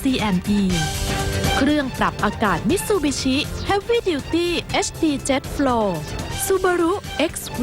CME เครื่องปรับอากาศ Mitsubishi Heavy Duty HD Jet Flow Subaru XV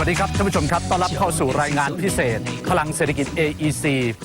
วัสดีครับท่านผู้ชมครับต้อนรับเข้าสู่รายงานพิเศษ พลังเศรษฐกิจ AEC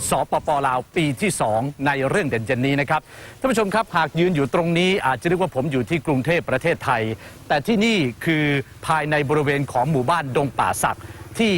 สปปลาวปีที่ 2 ในเรื่องเด่นเจนนี้นะครับท่านผู้ชมครับหากยืนอยู่ตรงนี้อาจจะนึกว่าผมอยู่ที่กรุงเทพประเทศไทย แต่ที่นี่คือภายในบริเวณของหมู่บ้านดงป่าสักที่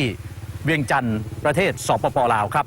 เวียงจันทร์ประเทศสปปลาวครับ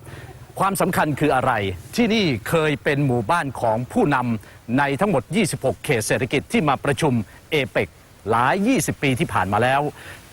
ความสำคัญคืออะไร ที่นี่เคยเป็นหมู่บ้านของผู้นำในทั้งหมด 26 เขตเศรษฐกิจที่มาประชุมเอเปกหลาย 20 ปีที่ผ่านมาแล้ว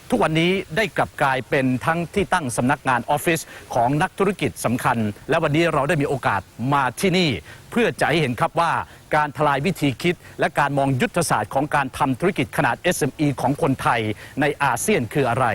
ทุกวันนี้ได้กลับกลายเป็นทั้งที่ตั้งสำนักงานออฟฟิศของนักธุรกิจสำคัญ และวันนี้เราได้มีโอกาสมาที่นี่ เพื่อจะให้เห็นครับว่าการทลายวิธีคิด และการมองยุทธศาสตร์ของการทำธุรกิจขนาด SME ของคนไทยในอาเซียนคืออะไร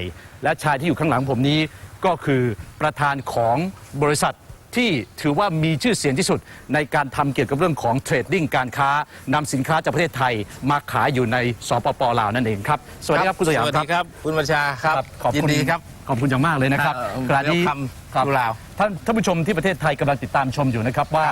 และชายที่อยู่ข้างหลังผมนี้ก็คือประธานของบริษัท ที่ถือว่ามีชื่อเสียงที่สุดในการทำเกี่ยวกับเรื่องของเทรดดิ้งการค้านำสินค้าจากประเทศไทยมาขายอยู่ในสปปลาวนั่นเองครับ สวัสดีครับคุณสยามสวัสครัดีบครับ คุณบัญชาครับ ขอบยินคุณดีครับ ขอบคุณอย่างมากเลยนะครับเอ่อขณะนี้ welcome ครับ to ลาวท่านท่านผู้ชมที่ประเทศไทยกำลังติดตามชมอยู่นะครับว่า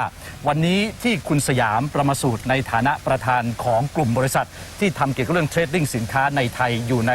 วันนี้ที่คุณสยามประมาสูตรในฐานะประธานของกลุ่มบริษัท ที่ทำเกี่ยวกับเรื่องเทรดดิ้งสินค้าในไทยอยู่ใน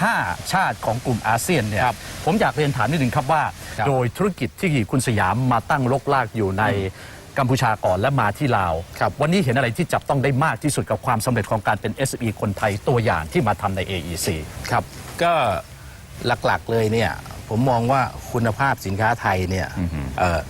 5 ชาติของกลุ่มอาเซียนเนี่ยครับผมอยากเรียนถามนิดหนึ่งครับว่า ครับ โดยธุรกิจที่คุณสยามมาตั้งลกลากอยู่ในกัมพูชาก่อนและมาที่ลาว ครับ วันนี้เห็นอะไรที่จับต้องได้มากที่สุดกับความสำเร็จของการเป็น SME คนไทยตัวอย่างที่มาทำใน AEC ครับก็ หลักๆเลยเนี่ยผมมองว่าคุณภาพสินค้าไทยเนี่ยเอ่อ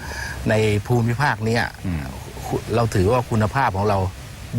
ในภูมิภาคเนี้ยคุเราถือว่าคุณภาพของเรา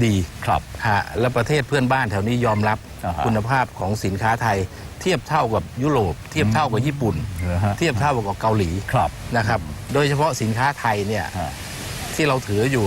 ดีครับฮะและประเทศเพื่อนบ้านแถวนี้ยอมรับอ่าฮะคุณภาพของสินค้าไทย เทียบเท่ากับยุโรป เทียบเท่ากับญี่ปุ่นเหรอฮะเทียบเท่ากับเกาหลีครับนะครับ โดยเฉพาะสินค้าไทยเนี่ยฮะที่เราถืออยู่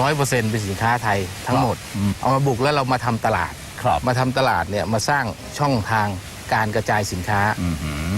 ร้อยเปอร์เซ็นต์เป็นสินค้าไทยทั้งหมดอืมเอามาบุกแล้วเรามาทำตลาดครับมาทำตลาดเนี่ยมาสร้างช่องทาง การกระจายสินค้า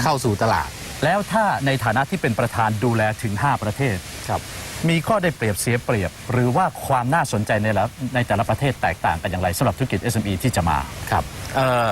เข้าสู่ตลาด แล้วถ้าในฐานะที่เป็นประธานดูแลถึง 5 ประเทศครับมีข้อได้เปรียบเสียเปรียบ หรือว่าความน่าสนใจในละในแต่ละประเทศแตกต่างกันอย่างไรสำหรับธุรกิจ SME ที่จะมาครับเอ่อ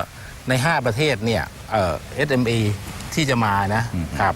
ใน 5 ประเทศเนี่ยเอ่อ SME ที่จะมานะครับ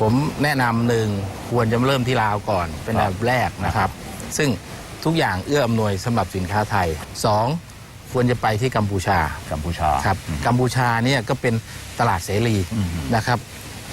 ผมแนะนำหนึ่งควรจะเริ่มที่ลาวก่อนเป็นครัอับนดับแรกนะครับ ซึ่งทุกอย่างเอื้ออำนวยสำหรับสินค้าไทย 2. ควรจะไปที่กัมพูชากัมพูชาครับกัมพูชาเนี่ยก็เป็นตลาดเสรีนะครับ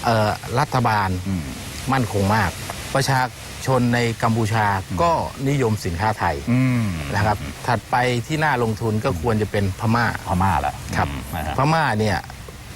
เอ่อรัฐบาลอืมมั่นคงมาก ประชาชนในกัมพูชาก็นิยมสินค้าไทยอืมนะครับ ถัดไปที่น่าลงทุนก็ควรจะเป็นพม่าพม่าละครับอืมนะฮะพม่าเนี่ย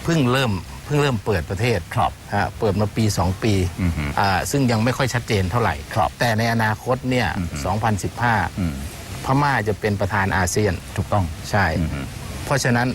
เพิ่งเริ่มเพิ่งเริ่มเปิดประเทศครับฮะเปิดมาปี 2 ปีอือฮึอ่าซึ่งยังไม่ค่อยชัดเจนเท่าไหร่ครับแต่ในอนาคตเนี่ยอืม2015 พม่าจะเป็นประธานอาเซียนถูกต้องใช่ อือฮึ เพราะฉะนั้น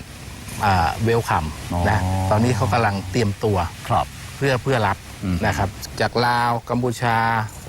เวลคัมอ๋อ นะตอนนี้เขากำลังเตรียมตัวครับ เพื่อเพื่อรับอืม นะครับจากลาวกัมพูชา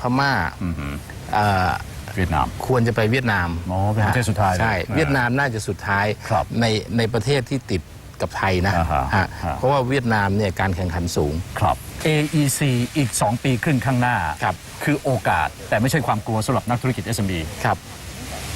พม่าอือฮึเอ่อเวียดนาม ควรจะไปเวียดนามอ๋อเป็นประเทศสุดท้ายเลยใช่อ่าเวียดนามน่าจะสุดท้ายครับในในประเทศที่ติดกับไทยนะอ่าฮะฮะฮะ เพราะว่าเวียดนามเนี่ยการแข่งขันสูง ครับ AEC อีก 2 ปีครึ่งข้างหน้า ครับ คือโอกาสแต่ไม่ใช่ความกลัวสำหรับนักธุรกิจ SME ครับ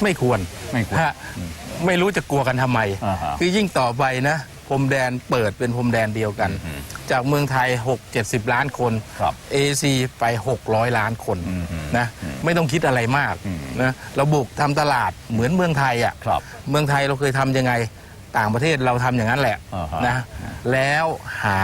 ไม่ควรไม่ควรฮะไม่รู้จะกลัวกันทำไม อ่าฮะ คือยิ่งต่อไปนะพรมแดนเปิดเป็นพรมแดนเดียวกัน จากเมืองไทย 6 70 ล้านคน ครับ AC ไป 600 ล้านคนอืมนะไม่ต้องคิดอะไรมากอืมนะเราบุกทำตลาดเหมือนเมืองไทยอะ ครับ เมืองไทยเราเคยทำยังไงต่างประเทศเราทำอย่างนั้นแหละอ่าฮะนะแล้วหา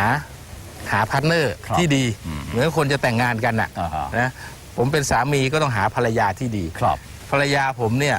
หาพาร์ทเนอร์ครับที่ดีอืมเหมือนคนจะแต่งงานกันอะอ่าฮะ นะผมเป็นสามีก็ต้องหาภรรยาที่ดี ครับ ภรรยาผมเนี่ย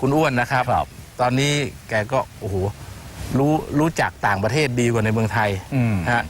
คุณอ้วนนะครับ ครับ ตอนนี้แกก็โอ้โหรู้รู้จักต่างประเทศดีกว่าในเมืองไทยอืมฮะ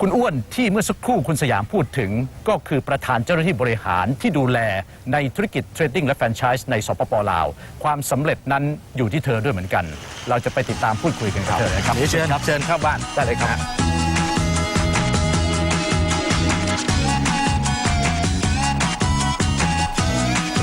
คุณอ้วนที่เมื่อสักครู่คุณสยามพูดถึง ก็คือประธานเจ้าหน้าที่บริหารที่ดูแลในธุรกิจเทรดดิ้งและแฟรนไชส์ในสปปลาว ความสำเร็จนั้นอยู่ที่เธอด้วยเหมือนกัน เราจะไปติดตามพูดคุยกันกับเธอนะครับ เดี๋ยวเชิญครับเชิญเข้าบ้านได้เลยครับ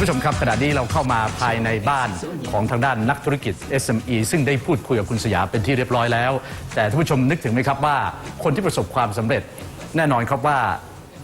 ผู้ชมครับขณะนี้เราเข้ามาภายในบ้านของทางด้านนักธุรกิจ SME ซึ่งได้พูดคุยกับคุณสยามเป็นที่เรียบร้อยแล้ว แต่ท่านผู้ชมนึกถึงไหมครับว่า คนที่ประสบความสำเร็จ แน่นอนครับว่า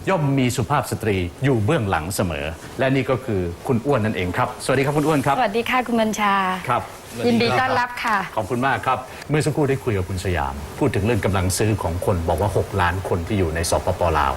ย่อมมีสุภาพสตรีอยู่เบื้องหลังเสมอ และนี่ก็คือคุณอ้วนนั่นเองครับสวัสดีครับคุณอ้วนครับสวัสดีค่ะคุณบัญชาครับยินดีต้อนรับค่ะ ขอบคุณมากครับ เมื่อสักครู่ได้คุยกับคุณสยาม พูดถึงเรื่องกำลังซื้อของคนบอกว่า 6 ล้านคนที่อยู่ในสปปลาว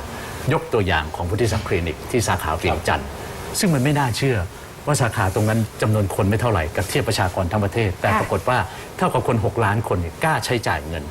ยกตัวอย่างของพุทธิศักดิ์คลินิกที่สาขาเวียงจันทร์ ซึ่งมันไม่น่าเชื่อว่าสาขาตรงนั้นจำนวนคนไม่เท่าไหร่กับเทียบประชากรทั้งประเทศ แต่ค่ะ ปรากฏว่าเท่ากับคน 6 ล้านคนเนี่ยกล้าใช้จ่ายเงิน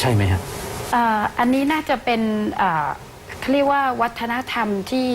ใช่ไหมฮะ เอ่ออันนี้น่าจะเป็นเอ่อเขาเรียกว่าวัฒนธรรมที่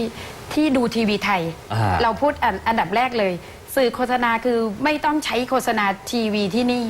ที่ดูทีวีไทย อ่า เราพูดอันอันดับแรกเลย สื่อโฆษณาคือไม่ต้องใช้โฆษณาทีวีที่นี่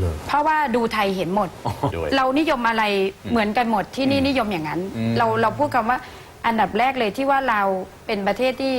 เลยเพราะว่าดูไทยเห็นหมดอ๋อด้วย เรานิยมอะไรเหมือนกันหมดที่นี่นิยมอย่างนั้น เราเราพูดคำว่า อันดับแรกเลยที่ว่าเราเป็นประเทศที่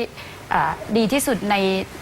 อ่าดีที่สุดใน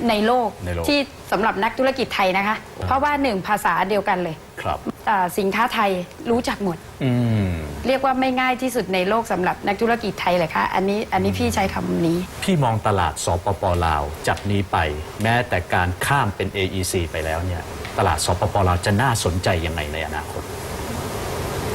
ในโลกในโลก ที่สำหรับนักธุรกิจไทยนะคะ เพราะว่าหนึ่งภาษาเดียวกันเลยครับ อ่าสินค้าไทยรู้จักหมด อืม เรียกว่าไม่ง่ายที่สุดในโลกสำหรับนักธุรกิจไทยเลยค่ะ อันนี้อันนี้พี่ใช้คำนี้ พี่มองตลาดสปปลาวจากนี้ไป แม้แต่การข้ามเป็น AEC ไปแล้วเนี่ย ตลาดสปปลาวจะน่าสนใจยังไงในอนาคต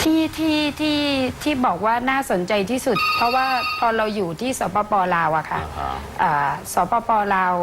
ที่ที่ที่ที่บอกว่าน่าสนใจที่สุด เพราะว่าพอเราอยู่ที่สปปลาวอะค่ะอ่าฮะ อ่าสปปลาว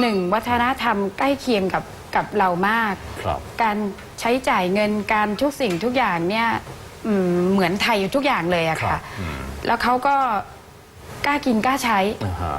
หนึ่งวัฒนธรรมใกล้เคียงกับกับเรามาก ครับ การใช้จ่ายเงินการทุกสิ่งทุกอย่างเนี่ยอืมเหมือนไทยทุกอย่างเลยอะครัค่ะ บอืม แล้วเขาก็กล้ากินกล้าใช้ อ่าฮะ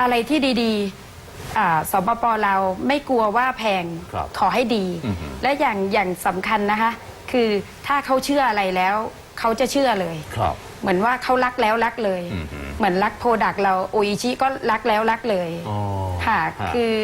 อะไรที่ดีๆอ่าสปปเราไม่กลัวว่าแพง ครับขอให้ดี อือฮึและอย่างอย่างสำคัญนะคะ คือถ้าเขาเชื่ออะไรแล้วเขาจะเชื่อเลย ครับ เหมือนว่าเขารักแล้วรักเลย อือฮึเหมือนรักโปรดักเราโออิชิก็รักแล้วรักเลยอ๋อค่ะฮะ คือ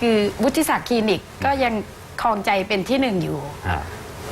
คือวุฒิศักดิ์คลินิกก็ยังคลองใจเป็นที่หนึ่งอยู่ ฮะ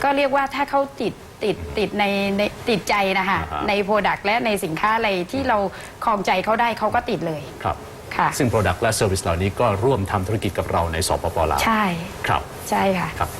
ก็เรียกว่าถ้าเขาติดติดติดในในติดใจนะคะอ่าฮะ ในโปรดักต์และในสินค้าอะไรที่เราคลองใจเขาได้เขาก็ติดเลยครับ ค่ะ ซึ่ง Product และ Service เหล่านี้ก็ร่วมทำธุรกิจกับเราในสปปลาวใช่ ครับ ใช่ค่ะ ครับ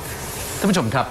ท่านผู้ชมครับ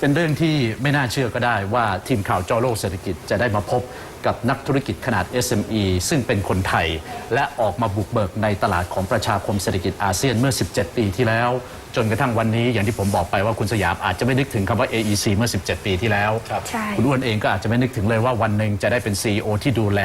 เป็นเรื่องที่ไม่น่าเชื่อก็ได้ว่าทีมข่าวเจอโลกเศรษฐกิจจะได้มาพบกับนักธุรกิจขนาด SME ซึ่งเป็นคนไทย และออกมาบุกเบิกในตลาดของประชาคมเศรษฐกิจอาเซียนเมื่อ 17 ปีที่แล้ว จนกระทั่งวันนี้อย่างที่ผมบอกไปว่าคุณสยามอาจจะไม่นึกถึงคำว่า AEC เมื่อ 17 ปีที่แล้วครับใช่ คุณอ้วนเองก็อาจจะไม่นึกถึงเลยว่าวันหนึ่งจะได้เป็น CEO ที่ดูแล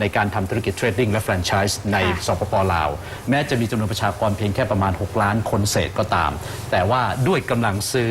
ในการทำธุรกิจเทรดดิ้งและแฟรนไชส์ในค่ะ สปปลาว แม้จะมีจำนวนประชากรเพียงแค่ประมาณ 6 ล้านคนเศษก็ตาม แต่ว่าด้วยกำลังซื้อ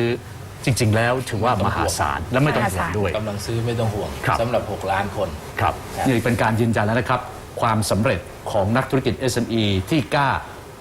จริง ๆ แล้วถือว่ามหาศาลและไม่ต้องห่วงด้วย กำลังซื้อไม่ต้องห่วงครับ สำหรับ 6 ล้านคน ครับครับ นี่เป็นการยืนยันแล้วนะครับ ความสำเร็จของนักธุรกิจ SME ที่กล้า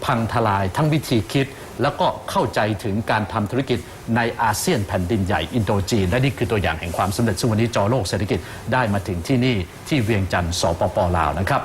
พังทลายทั้งวิธีคิด แล้วก็เข้าใจถึงการทำธุรกิจในอาเซียนแผ่นดินใหญ่อินโดจีน และนี่คือตัวอย่างแห่งความสำเร็จซึ่งวันนี้จอโลกเศรษฐกิจได้มาถึงที่นี่ที่เวียงจันทร์สปปลาวนะครับ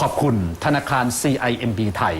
ขอบคุณธนาคาร CIMB ไทย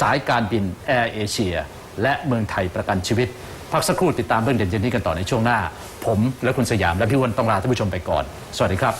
สายการบินแอร์เอเชียและเมืองไทยประกันชีวิต พักสักครู่ติดตามเรื่องเด่นๆนี้กันต่อในช่วงหน้า ผมและคุณสยามและพี่อ้วันต้องลาท่านผู้ชมไปก่อน สวัสดีครับ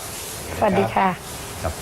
สวัสดีค่ะ ครับ